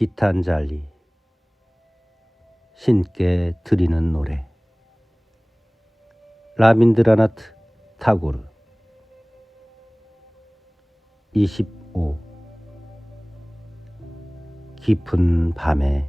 기타 한 잘리 신께 드리는 노래. 라빈드라나트 타고르 25 깊은 밤의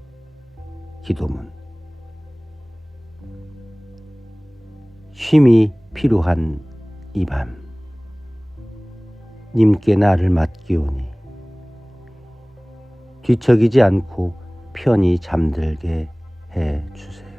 기도문. 쉼이 필요한 이 밤 님께 나를 맡기오니 뒤척이지 않고 편히 잠들게 해 주세요.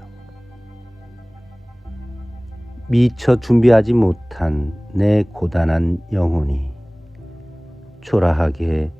미처 준비하지 못한 내 고단한 영혼이 초라하게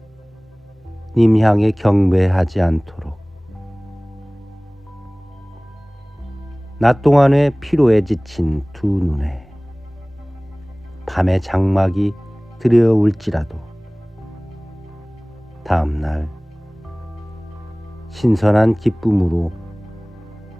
님 향해 경배하지 않도록 낮 동안에 피로에 지친 두 눈에 밤의 장막이 들여올지라도 다음날 신선한 기쁨으로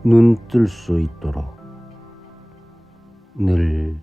눈 뜰 수 있도록 늘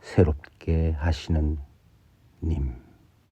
새롭게 하시는 님.